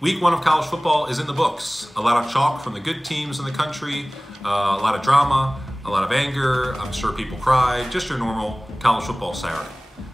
Week one of college football is in the books. A lot of chalk from the good teams in the country, uh, a lot of drama, a lot of anger. I'm sure people cried. Just your normal college football Saturday.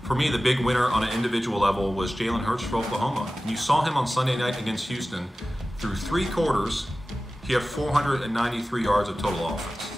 For me, the big winner on an individual level was Jalen Hurts for Oklahoma. And you saw him on Sunday night against Houston. Through three quarters, he had 493 yards of total offense.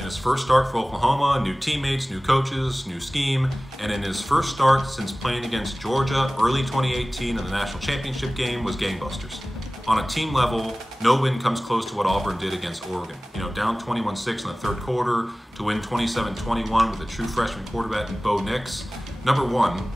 In his first start for Oklahoma, new teammates, new coaches, new scheme, and in his first start since playing against Georgia early 2018 in the national championship game was gangbusters. On a team level, no win comes close to what Auburn did against Oregon. You know, down 21-6 in the third quarter to win 27-21 with a true freshman quarterback in Bo Nix. Number one,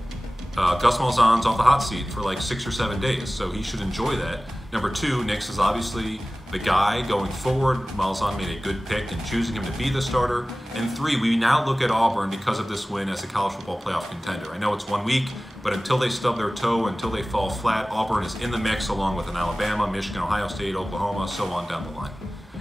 uh, Gus Malzahn's off the hot seat for like six or seven days, so he should enjoy that. Number two, Nix is obviously the guy going forward. Malzahn made a good pick in choosing him to be the starter. And three, we now look at Auburn because of this win as a college football playoff contender. I know it's one week, but until they stub their toe, until they fall flat, Auburn is in the mix along with an Alabama, Michigan, Ohio State, Oklahoma, so on down the line.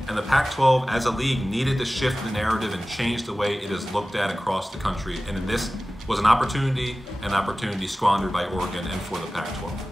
And the Pac 12 as a league needed to shift the narrative and change the way it is looked at across the country. And this was an opportunity, an opportunity squandered by Oregon and for the Pac 12.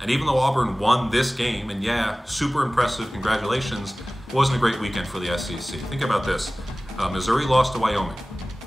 And even though Auburn won this game, and yeah, super impressive, congratulations, wasn't a great weekend for the SEC. Think about this. Uh, Missouri lost to Wyoming.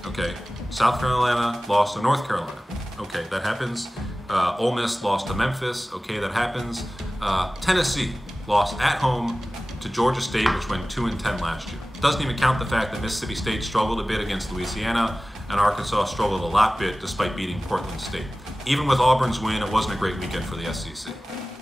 Okay. South Carolina lost to North Carolina. Okay, that happens. Uh, Ole Miss lost to Memphis. Okay, that happens. Uh, Tennessee lost at home to Georgia State, which went 2 and 10 last year. Doesn't even count the fact that Mississippi State struggled a bit against Louisiana, and Arkansas struggled a lot bit despite beating Portland State. Even with Auburn's win, it wasn't a great weekend for the SEC.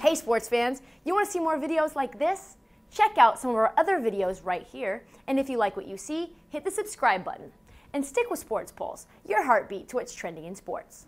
Hey sports fans, you want to see more videos like this? Check out some of our other videos right here, and if you like what you see, hit the subscribe button. And stick with Sports Pulse, your heartbeat to what's trending in sports.